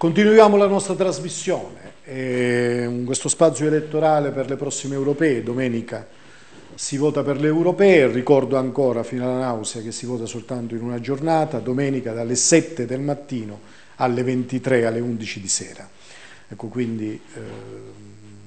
Continuiamo la nostra trasmissione, eh, questo spazio elettorale per le prossime europee, domenica si vota per le europee, ricordo ancora fino alla nausea che si vota soltanto in una giornata, domenica dalle 7 del mattino alle 23, alle 11 di sera. Ecco, quindi eh,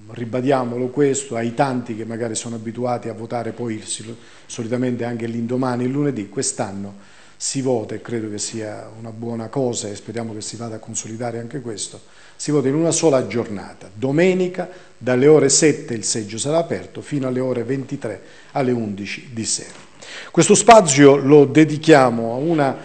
ribadiamolo questo ai tanti che magari sono abituati a votare poi solitamente anche l'indomani, il lunedì, quest'anno si vota e credo che sia una buona cosa e speriamo che si vada a consolidare anche questo, si vota in una sola giornata, domenica dalle ore 7 il seggio sarà aperto fino alle ore 23 alle 11 di sera. Questo spazio lo dedichiamo a una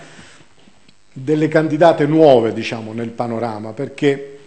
delle candidate nuove diciamo, nel panorama perché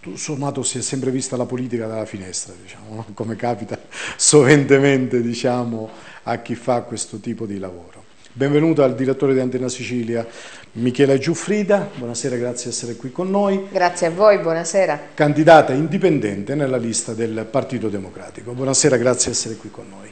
tutto sommato si è sempre vista la politica dalla finestra, diciamo, come capita soventemente diciamo, a chi fa questo tipo di lavoro. Benvenuto al direttore di Antena Sicilia Michela Giuffrida, buonasera, grazie di essere qui con noi. Grazie a voi, buonasera. Candidata indipendente nella lista del Partito Democratico. Buonasera, grazie di essere qui con noi.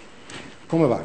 Come va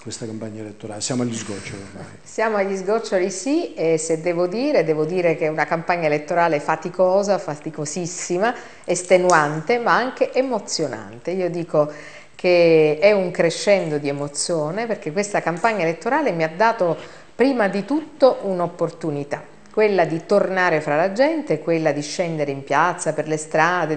questa campagna elettorale? Siamo agli sgoccioli ormai. Siamo agli sgoccioli sì e se devo dire, devo dire che è una campagna elettorale faticosa, faticosissima, estenuante ma anche emozionante. Io dico che è un crescendo di emozione perché questa campagna elettorale mi ha dato prima di tutto un'opportunità, quella di tornare fra la gente, quella di scendere in piazza, per le strade,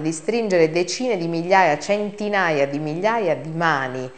di stringere decine di migliaia, centinaia di migliaia di mani,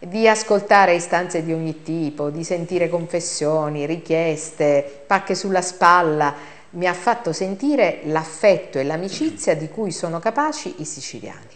di ascoltare istanze di ogni tipo, di sentire confessioni, richieste, pacche sulla spalla, mi ha fatto sentire l'affetto e l'amicizia di cui sono capaci i siciliani.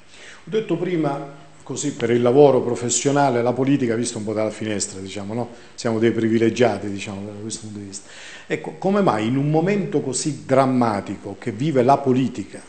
Ho detto prima così per il lavoro professionale, la politica vista un po' dalla finestra, diciamo, no? siamo dei privilegiati diciamo, da questo punto di vista. Ecco, come mai in un momento così drammatico che vive la politica,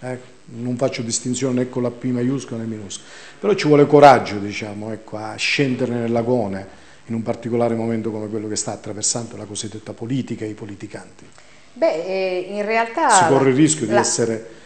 eh, non faccio distinzione né con la P maiuscola né minuscola, però ci vuole coraggio diciamo, ecco, a scendere nel lagone in un particolare momento come quello che sta attraversando la cosiddetta politica e i politicanti. Beh, eh, in realtà... Si corre il rischio la... di essere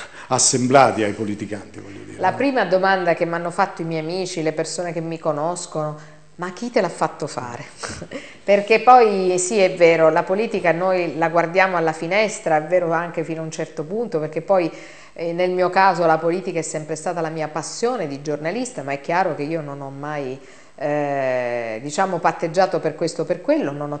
assemblati ai politicanti. Dire, La prima domanda che mi hanno fatto i miei amici, le persone che mi conoscono, ma chi te l'ha fatto fare? Perché poi sì è vero, la politica noi la guardiamo alla finestra, è vero anche fino a un certo punto, perché poi eh, nel mio caso la politica è sempre stata la mia passione di giornalista, ma è chiaro che io non ho mai eh, diciamo patteggiato per questo o per quello, non ho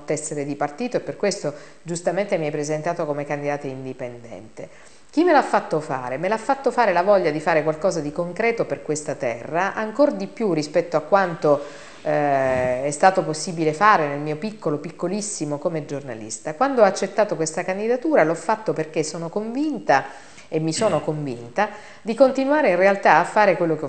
tessere di partito e per questo giustamente mi hai presentato come candidata indipendente. Chi me l'ha fatto fare? Me l'ha fatto fare la voglia di fare qualcosa di concreto per questa terra, ancora di più rispetto a quanto eh, è stato possibile fare nel mio piccolo, piccolissimo come giornalista. Quando ho accettato questa candidatura l'ho fatto perché sono convinta e mi sono convinta di continuare in realtà a fare quello che ho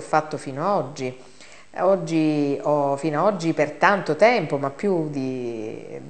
fatto fino ad oggi, Oggi, ho, fino ad oggi per tanto tempo, ma più di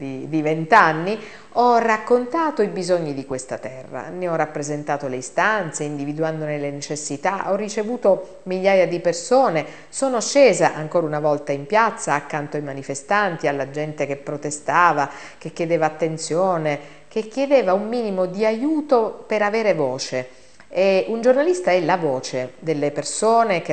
vent'anni, ho raccontato i bisogni di questa terra, ne ho rappresentato le istanze, individuandone le necessità, ho ricevuto migliaia di persone, sono scesa ancora una volta in piazza accanto ai manifestanti, alla gente che protestava, che chiedeva attenzione, che chiedeva un minimo di aiuto per avere voce e un giornalista è la voce delle persone che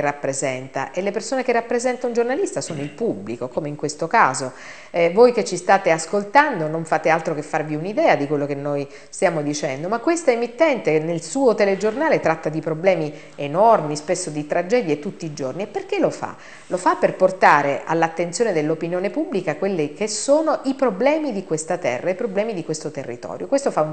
rappresenta e le persone che rappresenta un giornalista sono il pubblico, come in questo caso. Eh, voi che ci state ascoltando non fate altro che farvi un'idea di quello che noi stiamo dicendo, ma questa emittente nel suo telegiornale tratta di problemi enormi, spesso di tragedie tutti i giorni. E perché lo fa? Lo fa per portare all'attenzione dell'opinione pubblica quelli che sono i problemi di questa terra, i problemi di questo territorio. Questo fa un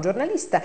giornalista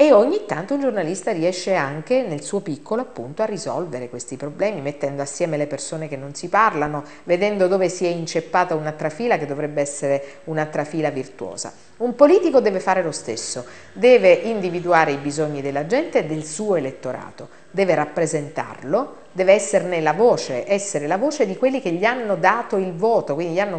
e ogni tanto un giornalista riesce anche nel suo piccolo appunto a risolvere questi problemi mettendo assieme le persone che non si parlano, vedendo dove si è inceppata una trafila che dovrebbe essere una trafila virtuosa. Un politico deve fare lo stesso, deve individuare i bisogni della gente e del suo elettorato, deve rappresentarlo, deve esserne la voce, essere la voce di quelli che gli hanno dato il voto, quindi gli hanno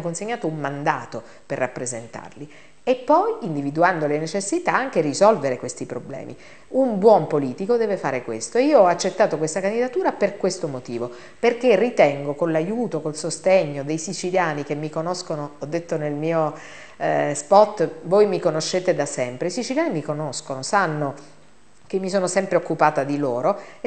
consegnato un mandato per rappresentarli e poi, individuando le necessità, anche risolvere questi problemi. Un buon politico deve fare questo io ho accettato questa candidatura per questo motivo, perché ritengo con l'aiuto, col sostegno dei siciliani che mi conoscono, ho detto nel mio eh, spot, voi mi conoscete da sempre, i siciliani mi conoscono, sanno che mi sono sempre occupata di loro e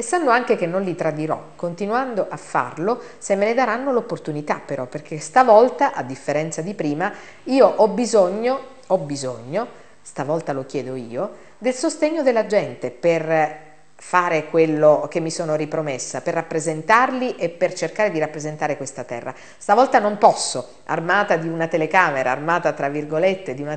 sanno anche che non li tradirò, continuando a farlo se me ne daranno l'opportunità però, perché stavolta, a differenza di prima, io ho bisogno ho bisogno stavolta lo chiedo io, del sostegno della gente per fare quello che mi sono ripromessa, per rappresentarli e per cercare di rappresentare questa terra. Stavolta non posso, armata di una telecamera, armata tra virgolette di una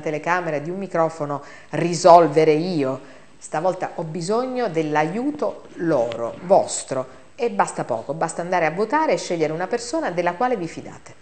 telecamera e di un microfono, risolvere io. Stavolta ho bisogno dell'aiuto loro, vostro, e basta poco, basta andare a votare e scegliere una persona della quale vi fidate.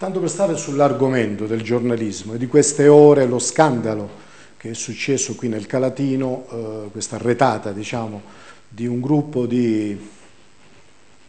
Tanto per stare sull'argomento del giornalismo e di queste ore, lo scandalo che è successo qui nel Calatino, eh, questa retata diciamo, di un gruppo di,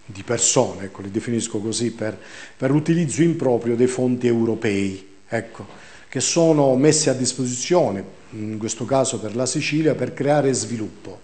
di persone, ecco, li definisco così, per, per l'utilizzo improprio dei fondi europei, ecco, che sono messi a disposizione, in questo caso per la Sicilia, per creare sviluppo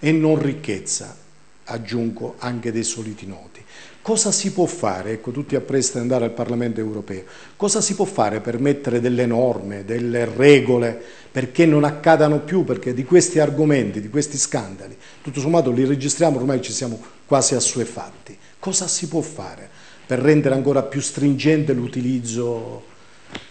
e non ricchezza, aggiungo anche dei soliti noti. Cosa si può fare? Ecco, tutti appresti ad andare al Parlamento europeo. Cosa si può fare per mettere delle norme, delle regole, perché non accadano più? Perché di questi argomenti, di questi scandali, tutto sommato li registriamo, ormai ci siamo quasi assuefatti. Cosa si può fare per rendere ancora più stringente l'utilizzo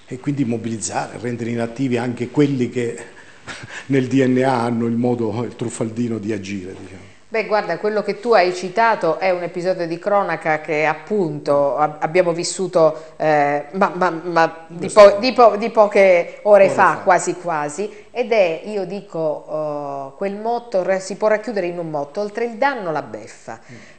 e quindi mobilizzare, rendere inattivi anche quelli che nel DNA hanno il modo, il truffaldino di agire? Diciamo. Beh, guarda, quello che tu hai citato è un episodio di cronaca che appunto abbiamo vissuto eh, ma, ma, ma di, po di, po di, poche ore, ore fa, fa, quasi quasi, ed è, io dico, uh, quel motto si può racchiudere in un motto, oltre il danno la beffa. Mm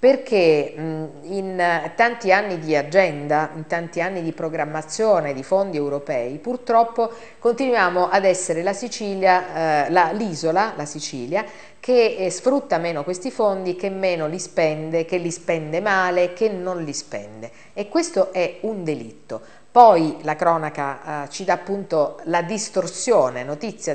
perché in tanti anni di agenda, in tanti anni di programmazione di fondi europei, purtroppo continuiamo ad essere la eh, l'isola, la Sicilia, che eh, sfrutta meno questi fondi, che meno li spende, che li spende male, che non li spende. E questo è un delitto. Poi la cronaca eh, ci dà appunto la distorsione, notizia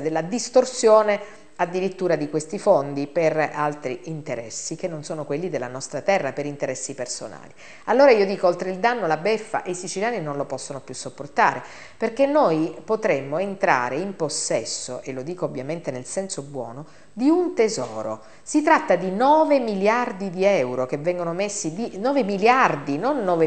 della distorsione addirittura di questi fondi per altri interessi che non sono quelli della nostra terra, per interessi personali. Allora io dico, oltre il danno, la beffa i siciliani non lo possono più sopportare, perché noi potremmo entrare in possesso, e lo dico ovviamente nel senso buono, di un tesoro. Si tratta di 9 miliardi di euro che vengono messi, di, 9 miliardi, non 9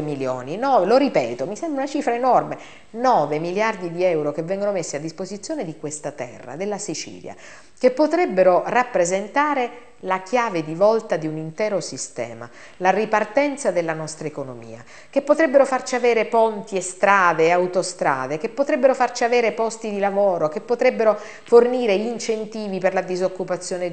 milioni, no, lo ripeto, mi sembra una cifra enorme, 9 miliardi di euro che vengono messi a disposizione di questa terra, della Sicilia, che potrebbero rappresentare la chiave di volta di un intero sistema, la ripartenza della nostra economia, che potrebbero farci avere ponti e strade e autostrade, che potrebbero farci avere posti di lavoro, che potrebbero fornire incentivi per la disoccupazione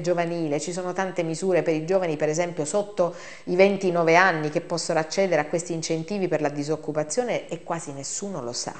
giovanile. Ci sono tante misure per i giovani, per esempio sotto i 29 anni, che possono accedere a questi incentivi per la disoccupazione e quasi nessuno lo sa.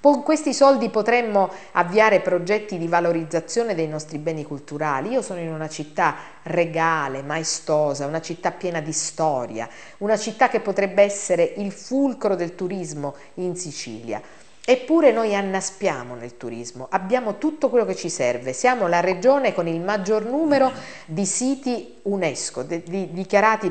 Con questi soldi potremmo avviare progetti di valorizzazione dei nostri beni culturali. Io sono in una città regale, maestosa, una città piena di storia, una città che potrebbe essere il fulcro del turismo in Sicilia. Eppure noi annaspiamo nel turismo, abbiamo tutto quello che ci serve, siamo la regione con il maggior numero di siti UNESCO, di, di, dichiarati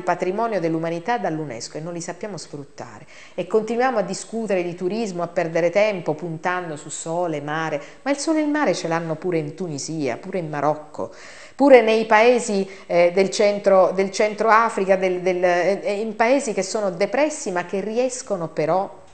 patrimonio dell'umanità dall'UNESCO e non li sappiamo sfruttare. E continuiamo a discutere di turismo, a perdere tempo puntando su sole, mare, ma il sole e il mare ce l'hanno pure in Tunisia, pure in Marocco pure nei paesi eh, del, centro, del, centro, Africa, del, del, eh, in paesi che sono depressi ma che riescono però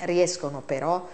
riescono però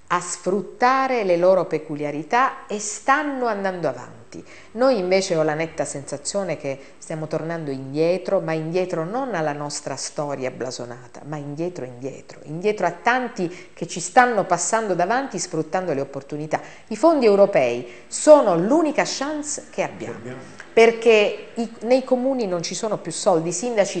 a sfruttare le loro peculiarità e stanno andando avanti. Noi invece ho la netta sensazione che stiamo tornando indietro, ma indietro non alla nostra storia blasonata, ma indietro indietro, indietro a tanti che ci stanno passando davanti sfruttando le opportunità. I fondi europei sono l'unica chance che abbiamo perché i, nei comuni non ci sono più soldi, i sindaci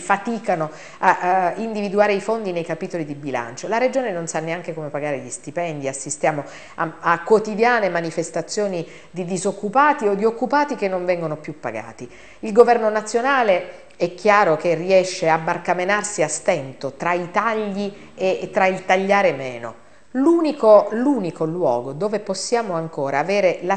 faticano a, a, individuare i fondi nei capitoli di bilancio, la regione non sa neanche come pagare gli stipendi, assistiamo a, a quotidiane manifestazioni di disoccupati o di occupati che non vengono più pagati. Il governo nazionale è chiaro che riesce a barcamenarsi a stento tra i tagli e, e tra il tagliare meno. L'unico, luogo dove possiamo ancora avere la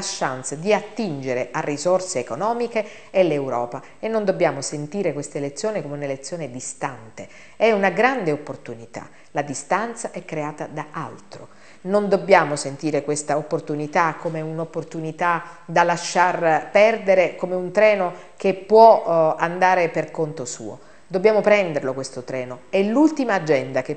chance di attingere a risorse economiche è l'Europa. E non dobbiamo sentire questa elezione come un'elezione distante, è una grande opportunità, la distanza è creata da altro. Non dobbiamo sentire questa opportunità come un'opportunità da lasciar perdere, come un treno che può uh, andare per conto suo Dobbiamo prenderlo questo treno, è l'ultima agenda che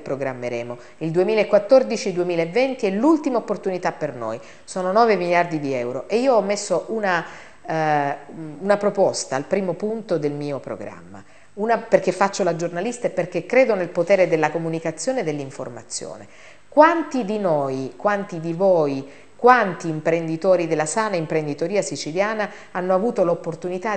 programmeremo. Il 2014-2020 è l'ultima opportunità per noi, sono 9 miliardi di euro e io ho messo una, eh, una proposta al primo punto del mio programma. Una perché faccio la giornalista e perché credo nel potere della comunicazione e dell'informazione. Quanti di noi, quanti di voi, quanti imprenditori della sana imprenditoria siciliana hanno avuto l'opportunità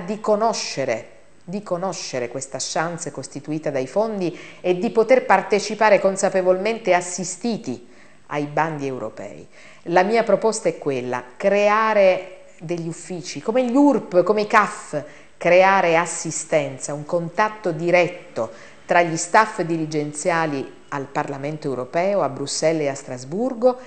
di conoscere di conoscere questa chance costituita dai fondi e di poter partecipare consapevolmente assistiti ai bandi europei. La mia proposta è quella, creare degli uffici come gli URP, come i CAF, creare assistenza, un contatto diretto tra gli staff dirigenziali al Parlamento europeo, a Bruxelles e a Strasburgo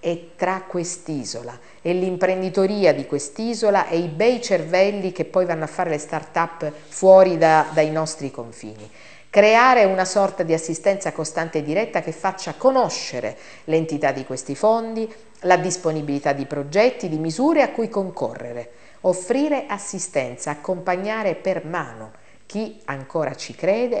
e tra quest'isola e l'imprenditoria di quest'isola e i bei cervelli che poi vanno a fare le start-up fuori da, dai nostri confini. Creare una sorta di assistenza costante e diretta che faccia conoscere l'entità di questi fondi, la disponibilità di progetti, di misure a cui concorrere, offrire assistenza, accompagnare per mano chi ancora ci crede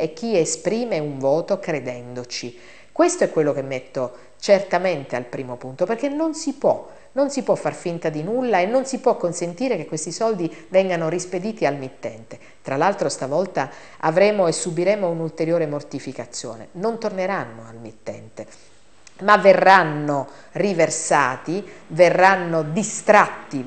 e chi esprime un voto credendoci. Questo è quello che metto certamente al primo punto, perché non si può, non si può far finta di nulla e non si può consentire che questi soldi vengano rispediti al mittente. Tra l'altro stavolta avremo e subiremo un'ulteriore mortificazione, non torneranno al mittente ma verranno riversati, verranno distratti,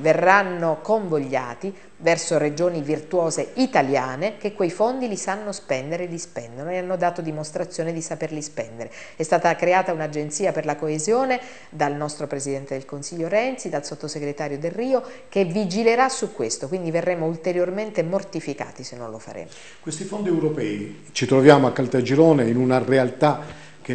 verranno convogliati verso regioni virtuose italiane che quei fondi li sanno spendere e li spendono e hanno dato dimostrazione di saperli spendere. È stata creata un'agenzia per la coesione dal nostro Presidente del Consiglio Renzi, dal sottosegretario Del Rio, che vigilerà su questo, quindi verremo ulteriormente mortificati se non lo faremo. Questi fondi europei ci troviamo a Caltagirone in una realtà che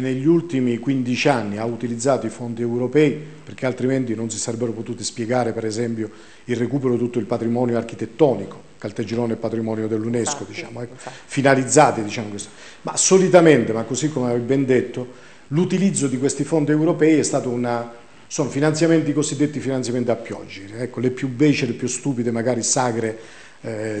negli ultimi 15 anni ha utilizzato i fondi europei perché altrimenti non si sarebbero potuti spiegare per esempio il recupero di tutto il patrimonio architettonico, Caltagirone è patrimonio dell'UNESCO, diciamo, ecco, finalizzati diciamo questo. Ma solitamente, ma così come avevi ben detto, l'utilizzo di questi fondi europei è stato una, sono finanziamenti cosiddetti finanziamenti a pioggia, ecco, le più becere, le più stupide, magari sagre eh,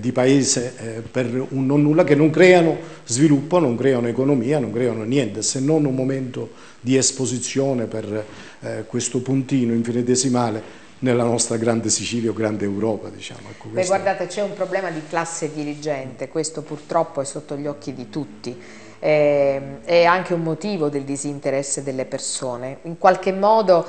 di paese eh, per un non nulla che non creano sviluppo, non creano economia, non creano niente se non un momento di esposizione per eh, questo puntino infinitesimale nella nostra grande Sicilia o grande Europa. Diciamo. Ecco, Beh, guardate, c'è un problema di classe dirigente, questo purtroppo è sotto gli occhi di tutti eh, è anche un motivo del disinteresse delle persone. In qualche modo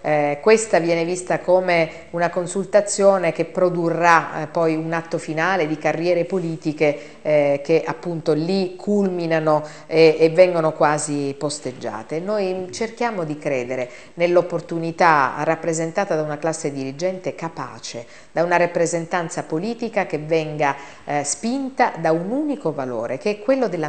eh, questa viene vista come una consultazione che produrrà eh, poi un atto finale di carriere politiche eh, che appunto lì culminano e, e vengono quasi posteggiate. Noi cerchiamo di credere nell'opportunità rappresentata da una classe dirigente capace, da una rappresentanza politica che venga eh, spinta da un unico valore che è quello della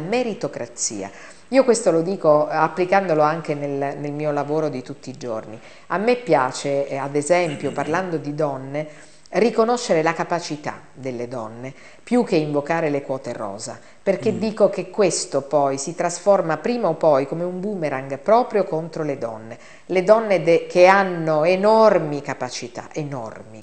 meritocrazia. Io questo lo dico applicandolo anche nel, nel mio lavoro di tutti i giorni. A me piace, eh, ad esempio, parlando di donne, riconoscere la capacità delle donne più che invocare le quote rosa, perché mm. dico che questo poi si trasforma prima o poi come un boomerang proprio contro le donne. Le donne che hanno enormi capacità, enormi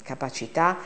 capacità,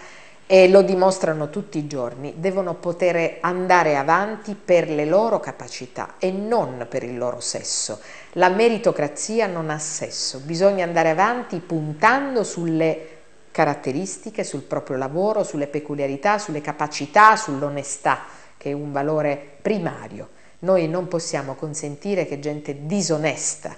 e lo dimostrano tutti i giorni, devono poter andare avanti per le loro capacità e non per il loro sesso. La meritocrazia non ha sesso, bisogna andare avanti puntando sulle caratteristiche, sul proprio lavoro, sulle peculiarità, sulle capacità, sull'onestà, che è un valore primario. Noi non possiamo consentire che gente disonesta,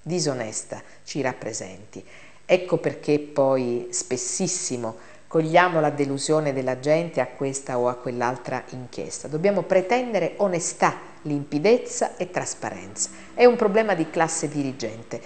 disonesta ci rappresenti. Ecco perché poi spessissimo cogliamo la delusione della gente a questa o a quell'altra inchiesta. Dobbiamo pretendere onestà, limpidezza e trasparenza. È un problema di classe dirigente,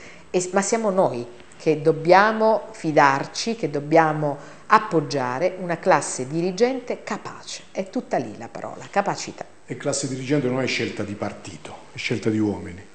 ma siamo noi che dobbiamo fidarci, che dobbiamo appoggiare una classe dirigente capace. È tutta lì la parola, capacità. E classe dirigente non è scelta di partito, è scelta di uomini.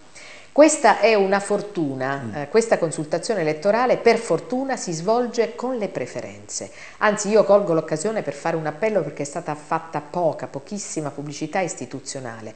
Questa è una fortuna, mm. eh, questa consultazione elettorale per fortuna si svolge con le preferenze. Anzi io colgo l'occasione per fare un appello perché è stata fatta poca, pochissima pubblicità istituzionale.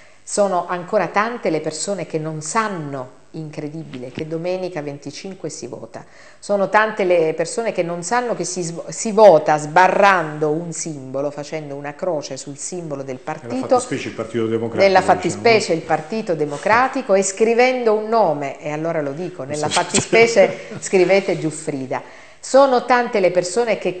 Sono ancora tante le persone che non sanno incredibile che domenica 25 si vota. Sono tante le persone che non sanno che si, si, vota sbarrando un simbolo, facendo una croce sul simbolo del partito. Nella fattispecie il Partito Democratico. Nella fattispecie diciamo. il Partito Democratico e scrivendo un nome, e allora lo dico, nella fattispecie scrivete Giuffrida. Sono tante le persone che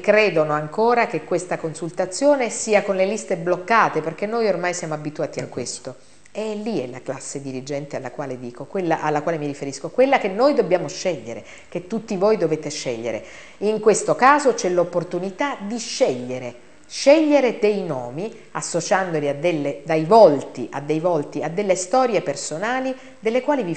credono ancora che questa consultazione sia con le liste bloccate, perché noi ormai siamo abituati a questo. E lì è la classe dirigente alla quale, dico, quella alla quale mi riferisco, quella che noi dobbiamo scegliere, che tutti voi dovete scegliere. In questo caso c'è l'opportunità di scegliere, scegliere dei nomi associandoli a delle, dai volti, a dei volti, a delle storie personali delle quali vi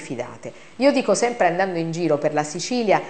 fidate. Io dico sempre andando in giro per la Sicilia,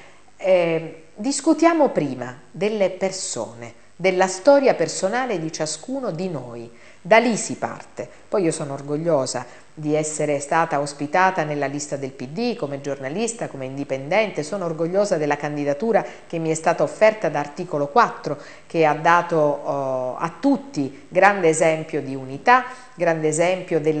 eh, discutiamo prima delle persone, della storia personale di ciascuno di noi da lì si parte. Poi io sono orgogliosa di essere stata ospitata nella lista del PD come giornalista, come indipendente, sono orgogliosa della candidatura che mi è stata offerta da articolo 4 che ha dato oh, a tutti grande esempio di unità, grande esempio del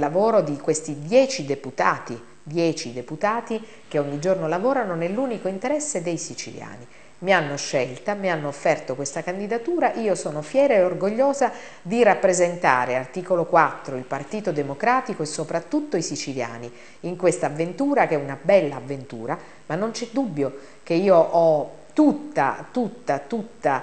lavoro di questi dieci deputati, dieci deputati che ogni giorno lavorano nell'unico interesse dei siciliani mi hanno scelta, mi hanno offerto questa candidatura, io sono fiera e orgogliosa di rappresentare articolo 4, il Partito Democratico e soprattutto i siciliani in questa avventura che è una bella avventura, ma non c'è dubbio che io ho tutta, tutta, tutta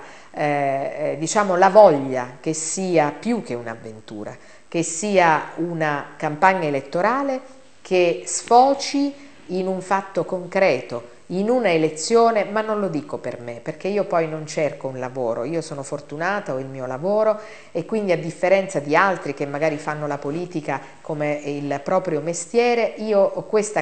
eh, eh diciamo la voglia che sia più che un'avventura, che sia una campagna elettorale che sfoci in un fatto concreto, in una elezione, ma non lo dico per me, perché io poi non cerco un lavoro, io sono fortunata, ho il mio lavoro e quindi a differenza di altri che magari fanno la politica come il proprio mestiere, io questa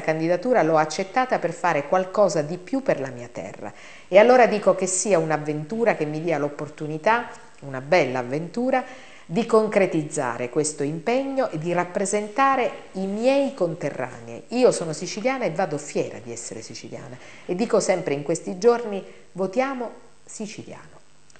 candidatura l'ho accettata per fare qualcosa di più per la mia terra. E allora dico che sia un'avventura che mi dia l'opportunità, una bella avventura, di concretizzare questo impegno e di rappresentare i miei conterranei. Io sono siciliana e vado fiera di essere siciliana e dico sempre in questi giorni votiamo siciliano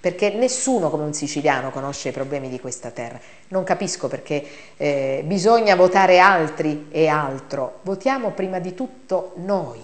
perché nessuno come un siciliano conosce i problemi di questa terra. Non capisco perché eh, bisogna votare altri e altro. Votiamo prima di tutto noi.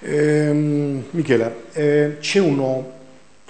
Eh, Michela, eh, c'è uno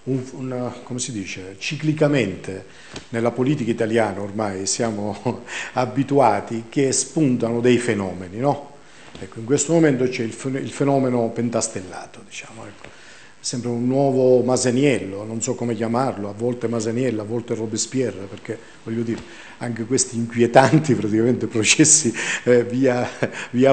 un, una, come si dice, ciclicamente nella politica italiana ormai siamo abituati che spuntano dei fenomeni, no? Ecco, in questo momento c'è il, fenomeno pentastellato, diciamo, ecco. Sembra un nuovo Masaniello, non so come chiamarlo, a volte Masaniello, a volte Robespierre, perché voglio dire, anche questi inquietanti processi eh, via, via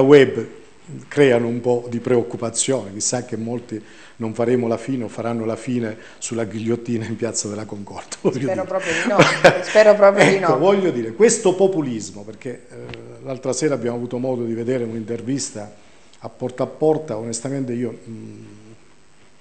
web creano un po' di preoccupazione, chissà che molti non faremo la fine o faranno la fine sulla ghigliottina in piazza della Concordia. Spero proprio di no, spero proprio ecco, di no. voglio dire, questo populismo, perché eh, l'altra sera abbiamo avuto modo di vedere un'intervista a porta a porta, onestamente io mh, mm,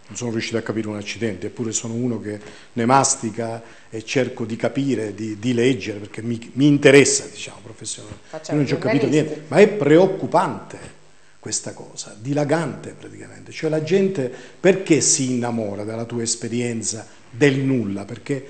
non sono riuscito a capire un accidente, eppure sono uno che ne mastica e cerco di capire, di, di leggere, perché mi, mi interessa, diciamo, professionalmente. Io non ci ho capito niente, ma è preoccupante questa cosa, dilagante praticamente, cioè la gente perché si innamora della tua esperienza del nulla? Perché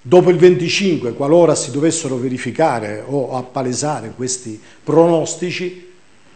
dopo il 25, qualora si dovessero verificare o appalesare questi pronostici,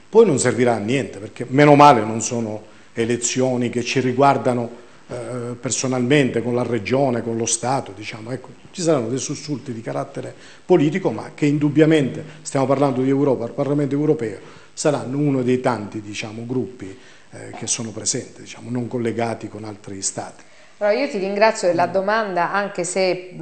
poi non servirà a niente, perché meno male non sono elezioni che ci riguardano eh, personalmente con la regione, con lo Stato, diciamo. ecco, ci saranno dei sussulti di carattere politico, ma che indubbiamente, stiamo parlando di Europa, il Parlamento europeo, saranno uno dei tanti diciamo, gruppi eh, che sono presenti, diciamo, non collegati con altri stati. Allora, io ti ringrazio della domanda anche se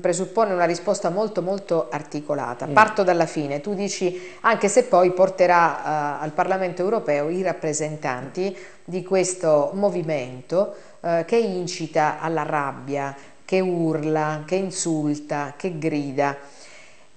presuppone una risposta molto molto articolata. Mm. Parto dalla fine, tu dici anche se poi porterà uh, al Parlamento europeo i rappresentanti di questo movimento uh, che incita alla rabbia, che urla, che insulta, che grida.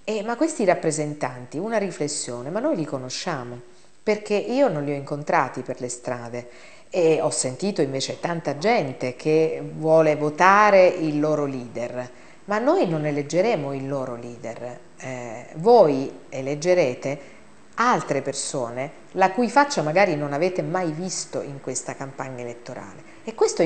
E, ma questi rappresentanti, una riflessione, ma noi li conosciamo perché io non li ho incontrati per le strade e ho sentito invece tanta gente che vuole votare il loro leader, ma noi non eleggeremo il loro leader, eh, voi eleggerete altre persone la cui faccia magari non avete mai visto in questa campagna elettorale. E questo è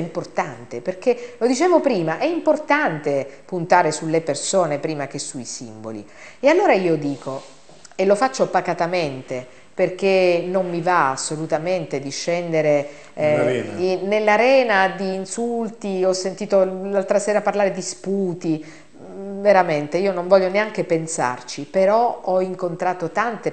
importante perché, lo dicevo prima, è importante puntare sulle persone prima che sui simboli. E allora io dico, e lo faccio pacatamente perché non mi va assolutamente di scendere eh, nell'arena. di insulti, ho sentito l'altra sera parlare di sputi, mm, veramente io non voglio neanche pensarci, però ho incontrato tante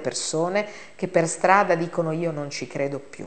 persone che per strada dicono io non ci credo più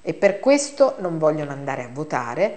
e per questo non vogliono andare a votare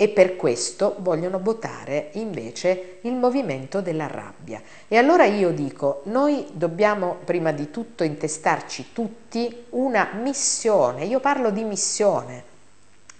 e per questo vogliono votare invece il movimento della rabbia. E allora io dico, noi dobbiamo prima di tutto intestarci tutti una missione, io parlo di missione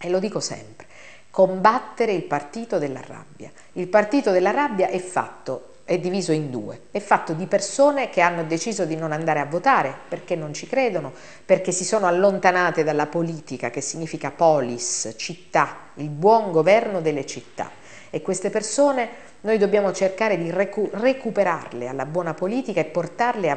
e lo dico sempre, combattere il partito della rabbia. Il partito della rabbia è fatto è diviso in due, è fatto di persone che hanno deciso di non andare a votare perché non ci credono, perché si sono allontanate dalla politica che significa polis, città, il buon governo delle città. E queste persone noi dobbiamo cercare di recu recuperarle alla buona politica e portarle a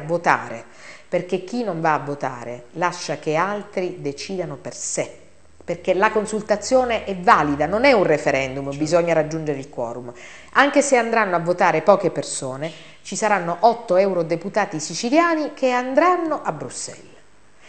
votare perché chi non va a votare lascia che altri decidano per sé perché la consultazione è valida, non è un referendum, certo. bisogna raggiungere il quorum. Anche se andranno a votare poche persone, ci saranno 8 eurodeputati siciliani che andranno a Bruxelles.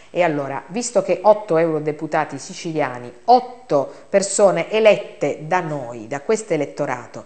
E allora, visto che 8 eurodeputati siciliani, 8 persone elette da noi, da questo elettorato,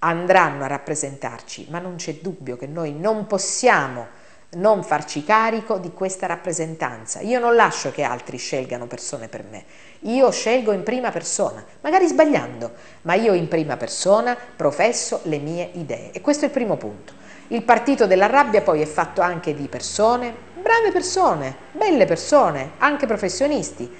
andranno a rappresentarci, ma non c'è dubbio che noi non possiamo non farci carico di questa rappresentanza. Io non lascio che altri scelgano persone per me, io scelgo in prima persona, magari sbagliando, ma io in prima persona professo le mie idee e questo è il primo punto. Il partito della rabbia poi è fatto anche di persone, brave persone, belle persone, anche professionisti,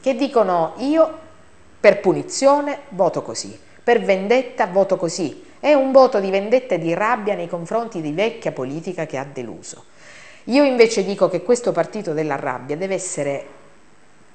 che dicono io per punizione voto così, per vendetta voto così. È un voto di vendetta e di rabbia nei confronti di vecchia politica che ha deluso. Io invece dico che questo partito della rabbia deve essere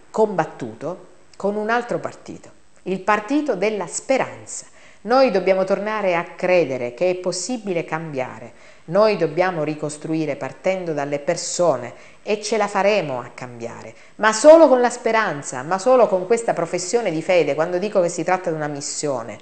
combattuto con un altro partito, il partito della speranza. Noi dobbiamo tornare a credere che è possibile cambiare, noi dobbiamo ricostruire partendo dalle persone e ce la faremo a cambiare, ma solo con la speranza, ma solo con questa professione di fede, quando dico che si tratta di una missione.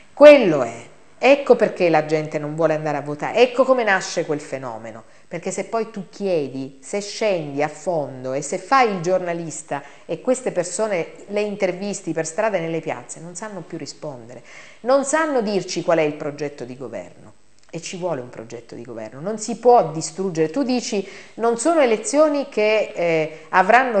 Quello è. Ecco perché la gente non vuole andare a votare, ecco come nasce quel fenomeno, perché se poi tu chiedi, se scendi a fondo e se fai il giornalista e queste persone le intervisti per strada e nelle piazze, non sanno più rispondere, non sanno dirci qual è il progetto di governo. E ci vuole un progetto di governo, non si può distruggere. Tu dici non sono elezioni che eh, avranno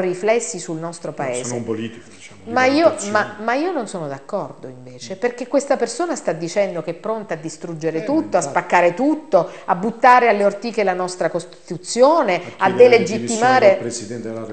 riflessi sul nostro paese. No, sono un politico, diciamo. Ma io, ma, ma io, non sono d'accordo invece, perché questa persona sta dicendo che è pronta a distruggere eh, tutto, a spaccare tutto, a buttare alle ortiche la nostra Costituzione, a, a, delegittimare,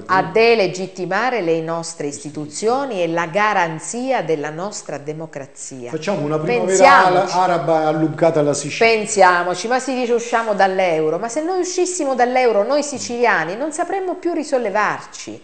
a delegittimare le nostre istituzioni e la garanzia della nostra democrazia. Facciamo una primavera araba allungata alla Sicilia pensiamoci, ma si dice usciamo dall'euro, ma se noi uscissimo dall'euro, noi siciliani, non sapremmo più risollevarci,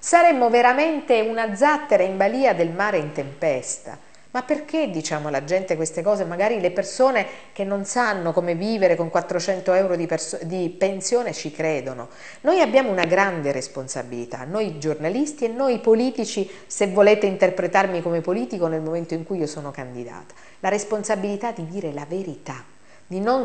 saremmo veramente una zattera in balia del mare in tempesta. Ma perché diciamo alla gente queste cose? Magari le persone che non sanno come vivere con 400 euro di, di, pensione ci credono. Noi abbiamo una grande responsabilità, noi giornalisti e noi politici, se volete interpretarmi come politico nel momento in cui io sono candidata, la responsabilità di dire la verità di non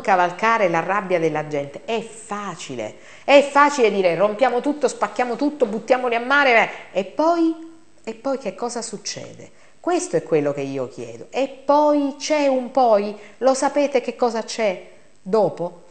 cavalcare la rabbia della gente. È facile, è facile dire rompiamo tutto, spacchiamo tutto, buttiamoli a mare e poi, e poi che cosa succede? Questo è quello che io chiedo. E poi c'è un poi? Lo sapete che cosa c'è dopo?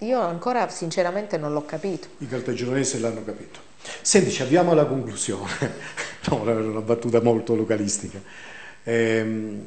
Io ancora sinceramente non l'ho capito. I cartagironesi l'hanno capito. Senti, ci avviamo alla conclusione. no, una battuta molto localistica. Ehm,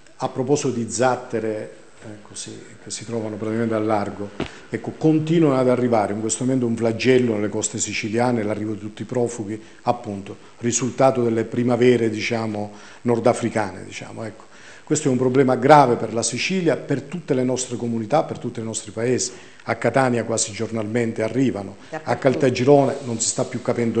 a proposito di zattere ecco, sì, che si trovano praticamente al largo, ecco, continuano ad arrivare in questo momento un flagello nelle coste siciliane, l'arrivo di tutti i profughi, appunto, risultato delle primavere diciamo, nordafricane. Diciamo, ecco. Questo è un problema grave per la Sicilia, per tutte le nostre comunità, per tutti i nostri paesi. A Catania quasi giornalmente arrivano, a Caltagirone non si sta più capendo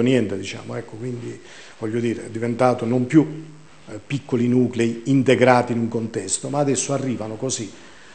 niente, diciamo, ecco, quindi voglio dire, è diventato non più eh, piccoli nuclei integrati in un contesto, ma adesso arrivano così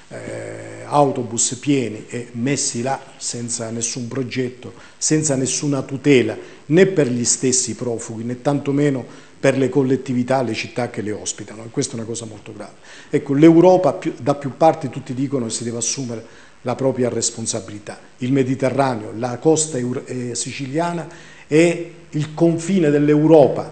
eh, autobus pieni e messi là senza nessun progetto, senza nessuna tutela né per gli stessi profughi né tantomeno per le collettività, le città che le ospitano e questa è una cosa molto grave. Ecco, l'Europa da più parti tutti dicono che si deve assumere la propria responsabilità. Il Mediterraneo, la costa eh, siciliana è il confine dell'Europa,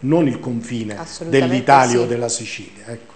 non il confine dell'Italia sì. o della Sicilia. Ecco.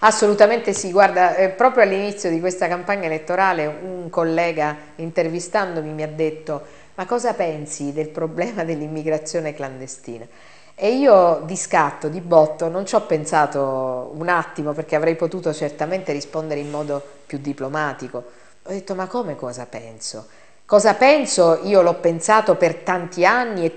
Assolutamente sì, guarda, eh, proprio all'inizio di questa campagna elettorale un collega intervistandomi mi ha detto ma cosa pensi del problema dell'immigrazione clandestina? E io di scatto, di botto, non ci ho pensato un attimo perché avrei potuto certamente rispondere in modo più diplomatico. Ho detto ma come cosa penso? Cosa penso? Io l'ho pensato per tanti anni e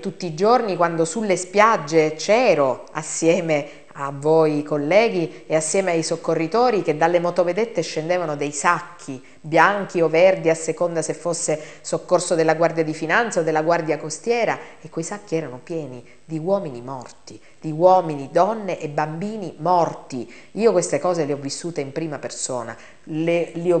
tutti i giorni quando sulle spiagge c'ero assieme a voi colleghi e assieme ai soccorritori che dalle motovedette scendevano dei sacchi bianchi o verdi a seconda se fosse soccorso della Guardia di Finanza o della Guardia Costiera e quei sacchi erano pieni di uomini morti, di uomini, donne e bambini morti. Io queste cose le ho vissute in prima persona, le, li ho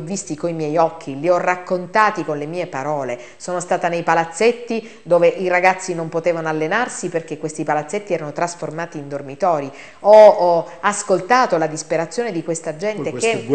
visti coi miei occhi, li ho raccontati con le mie parole. Sono stata nei palazzetti dove i ragazzi non potevano allenarsi perché questi palazzetti erano trasformati in dormitori. Ho, ho ascoltato la disperazione di questa gente che, che,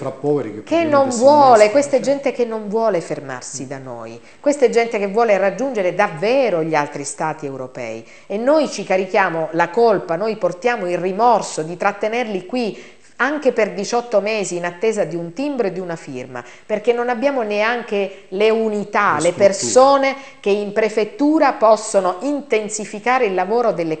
che non vuole questa è gente che non vuole fermarsi da noi, questa è gente che vuole raggiungere davvero gli altri stati europei. E noi ci carichiamo la colpa, noi portiamo il rimorso di trattenerli qui anche per 18 mesi in attesa di un timbro e di una firma, perché non abbiamo neanche le unità, le, le persone che in prefettura possono intensificare il lavoro delle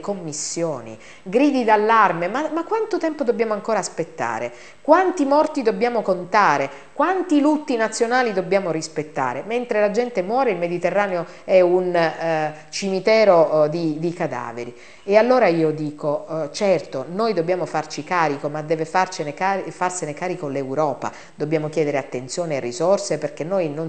commissioni. Gridi d'allarme, ma, ma quanto tempo dobbiamo ancora aspettare? Quanti morti dobbiamo contare? Quanti lutti nazionali dobbiamo rispettare? Mentre la gente muore il Mediterraneo è un eh, cimitero eh, di, di, cadaveri. E allora io dico, eh, certo, noi dobbiamo farci carico, ma deve cari farsene carico l'Europa. Dobbiamo chiedere attenzione e risorse perché noi non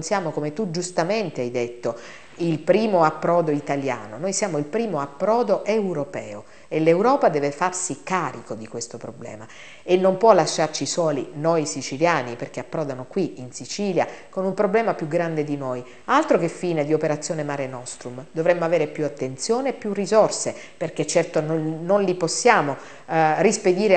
siamo, come tu giustamente hai detto, il primo approdo italiano, noi siamo il primo approdo europeo e l'Europa deve farsi carico di questo problema e non può lasciarci soli noi siciliani perché approdano qui in Sicilia con un problema più grande di noi. Altro che fine di operazione Mare Nostrum, dovremmo avere più attenzione e più risorse perché certo non, non li possiamo eh, rispedire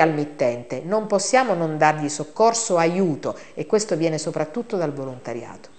al mittente, non possiamo non dargli soccorso, aiuto e questo viene soprattutto dal volontariato.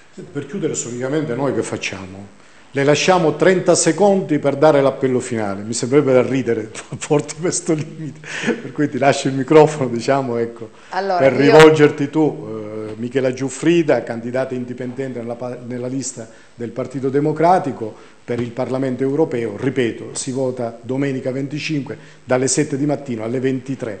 Per chiudere solitamente noi che facciamo? Le lasciamo 30 secondi per dare l'appello finale, mi sembrerebbe da ridere, porti questo limite, per cui ti lascio il microfono diciamo, ecco, allora, per io... rivolgerti tu, eh, Michela Giuffrida, candidata indipendente nella, nella lista del Partito Democratico, per il Parlamento europeo, ripeto, si vota domenica 25 dalle 7 di mattino alle 23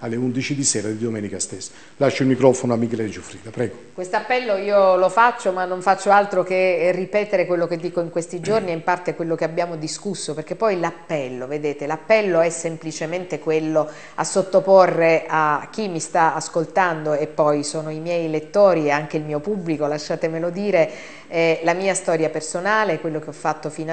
alle 11 di sera di domenica stessa. Lascio il microfono a Michele Giuffrida, prego. Questo appello io lo faccio ma non faccio altro che ripetere quello che dico in questi giorni e in parte quello che abbiamo discusso perché poi l'appello, vedete, l'appello è semplicemente quello a sottoporre a chi mi sta ascoltando e poi sono i miei lettori e anche il mio pubblico, lasciatemelo dire, eh, la mia storia personale, quello che ho fatto fino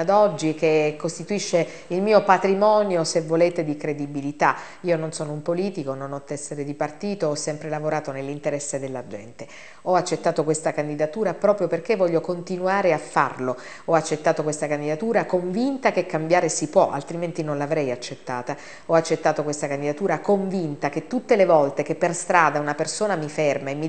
ad oggi, che costituisce il mio patrimonio, se volete, di credibilità. Io non sono un politico, non ho tessere di partito, ho sempre lavorato nell'interesse della gente. Ho accettato questa candidatura proprio perché voglio continuare a farlo. Ho accettato questa candidatura convinta che cambiare si può, altrimenti non l'avrei accettata. Ho accettato questa candidatura convinta che tutte le volte che per strada una persona mi ferma e mi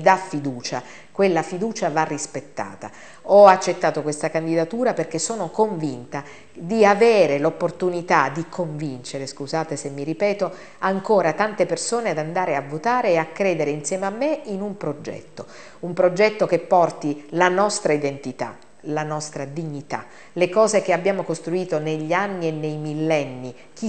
dà fiducia, quella fiducia va rispettata. Ho accettato questa candidatura perché sono convinta di avere l'opportunità di convincere, scusate se mi ripeto, ancora tante persone ad andare a votare e a credere insieme a me in un progetto, un progetto che porti la nostra identità, la nostra dignità, le cose che abbiamo costruito negli anni e nei millenni, chi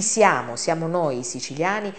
siamo, siamo noi siciliani,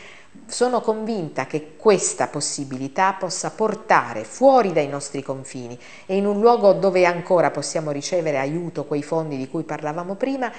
sono convinta che questa possibilità possa portare fuori dai nostri confini e in un luogo dove ancora possiamo ricevere aiuto, quei fondi di cui parlavamo prima,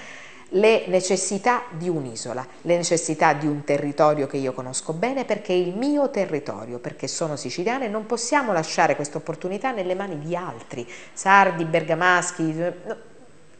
le necessità di un'isola, le necessità di un territorio che io conosco bene perché è il mio territorio, perché sono siciliana e non possiamo lasciare questa opportunità nelle mani di altri, sardi, bergamaschi,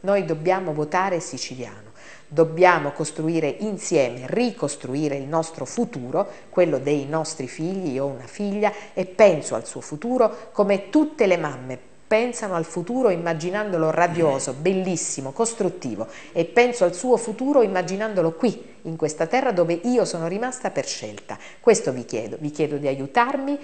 noi dobbiamo votare siciliano. Dobbiamo costruire insieme, ricostruire il nostro futuro, quello dei nostri figli, io ho una figlia e penso al suo futuro come tutte le mamme pensano al futuro immaginandolo radioso, bellissimo, costruttivo e penso al suo futuro immaginandolo qui, in questa terra dove io sono rimasta per scelta. Questo vi chiedo, vi chiedo di aiutarmi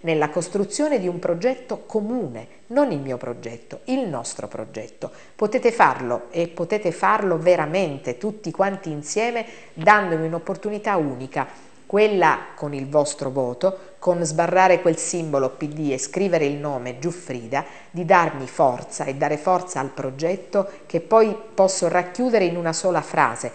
nella costruzione di un progetto comune, non il mio progetto, il nostro progetto. Potete farlo e potete farlo veramente tutti quanti insieme dandomi un'opportunità unica quella con il vostro voto, con sbarrare quel simbolo PD e scrivere il nome Giuffrida, di darmi forza e dare forza al progetto che poi posso racchiudere in una sola frase,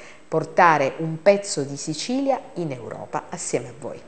portare un pezzo di Sicilia in Europa assieme a voi.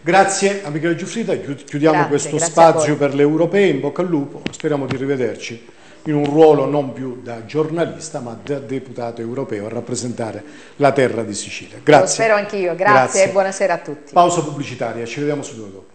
Grazie a Michele Giuffrida, chiudiamo grazie, questo grazie spazio per le europee, in bocca al lupo, speriamo di rivederci in un ruolo non più da giornalista ma da deputato europeo a rappresentare la terra di Sicilia. Grazie. Lo spero anch'io, grazie, grazie e buonasera a tutti. Pausa pubblicitaria, ci vediamo subito dopo.